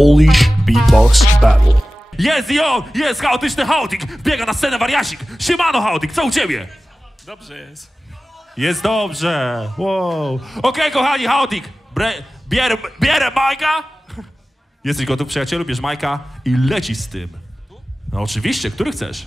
Polish Beatbox Battle. Jest jo, jest chaotyczny chaotik, biega na scenę wariasik. Siemano chaotik, co u ciebie? Dobrze jest. Jest dobrze, wow. Okej kochani, chaotik, Bre, bierę, bierę Majka. Jesteś gotów przyjacielu, bierz Majka i leci z tym. No oczywiście, który chcesz?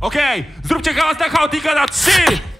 Okej, zróbcie hałas na chaotika na trzy!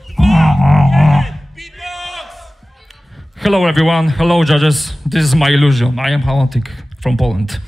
Hello, everyone. Hello, judges. This is my illusion. I am Chaotic from Poland.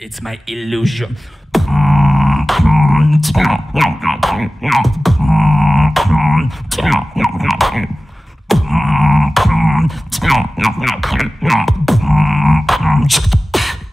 It's my illusion.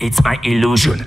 It's my illusion.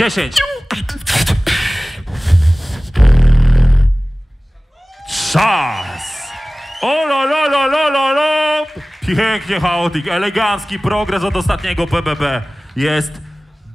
Dziesięć. Czas. O lo lo lo lo lo lo. Pięknie chaotik, elegancki progres od ostatniego PBB. Jest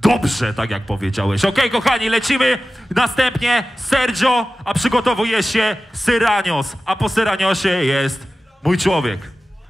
dobrze, tak jak powiedziałeś. Okej, kochani, lecimy. Następnie Sergio, a przygotowuje się Syranios. A po Syraniosie jest mój człowiek,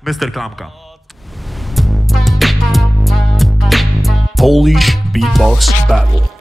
Mr. Klamka. Polish Beatbox Battle.